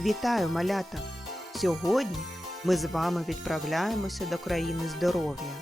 Вітаю, малята! Сьогодні ми з вами відправляємося до країни здоров'я.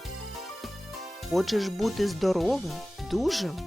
Хочеш бути здоровим, дужим?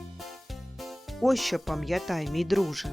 Ось що пам'ятай, мій друже.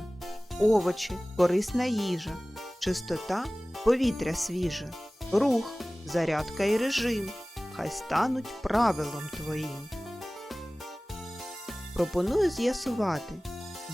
Овочі, корисна їжа, чистота, повітря свіже, рух, зарядка і режим. Хай стануть правилом твоїм. Пропоную з'ясувати,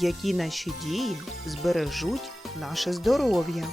які наші дії збережуть наше здоров'я.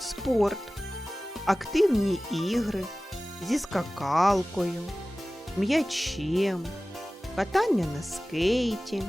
Спорт, активні ігри зі скакалкою, м'ячем, катання на скейті,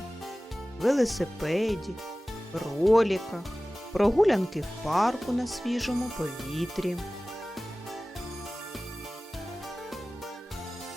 велосипеді, роліках, прогулянки в парку на свіжому повітрі.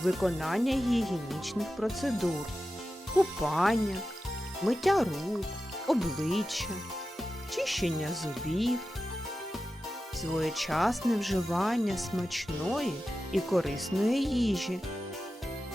Виконання гігієнічних процедур, купання, миття рук, обличчя, чищення зубів, своєчасне вживання смачної і корисної їжі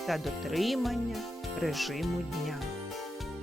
та дотримання режиму дня.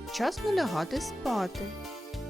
Вчасно лягати спати,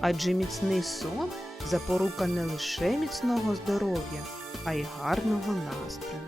адже міцний сон запорука не лише міцного здоров'я, а й гарного настрою.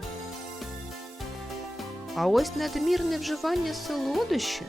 А ось надмірне вживання солодощів,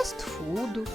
фастфуду,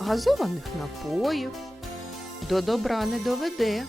газованих напоїв до добра не доведе.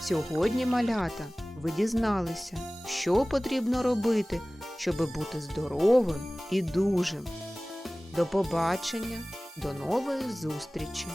Сьогодні, малята, ви дізналися, що потрібно робити, щоб бути здоровим і дужим. До побачення, до нової зустрічі!